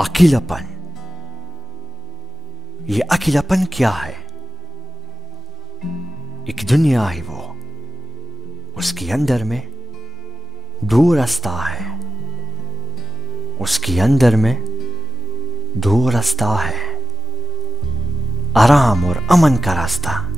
अकेलापन। ये अकेलापन क्या है? एक दुनिया है वो। उसके अंदर में दो रास्ता है। उसके अंदर में दो रास्ता है। आराम और अमन का रास्ता।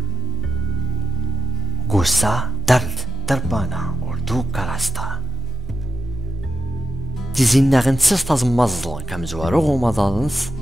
गुस्सा, दर्द तरपाना और दुख का रास्ता। تزينا غنسس تزمزل كم زوارو غومضالنس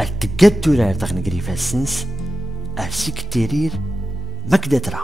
التقد تولار تغن قريفا السنس. أرسيك تيرير مكدترا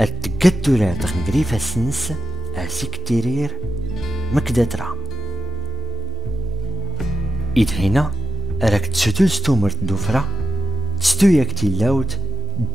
التقد تولار تغن قريفا السنس. أرسيك تيرير مكدترا إذ هنا راك تسوتو ستومر دوفرا. تستو ياك لاوت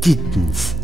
ديدنس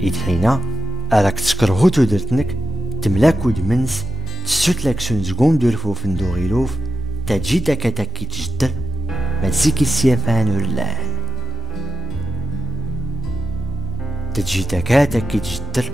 إذ هنا أراك تسكرهو تودرتنك تملاك ودمنس تسوت لك سنزقون دورفو فندوغيلوف تجي تاكا تاكي تجدر ما تزيكي السيافان ورلان تجي تاكا تاكي تجدر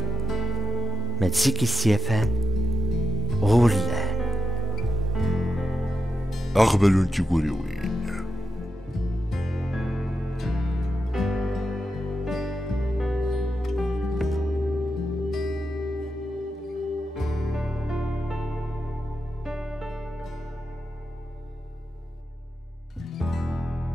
ما تزيكي السيافان غورلان أغبل انتي قوريوي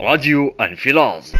راديو انفلاز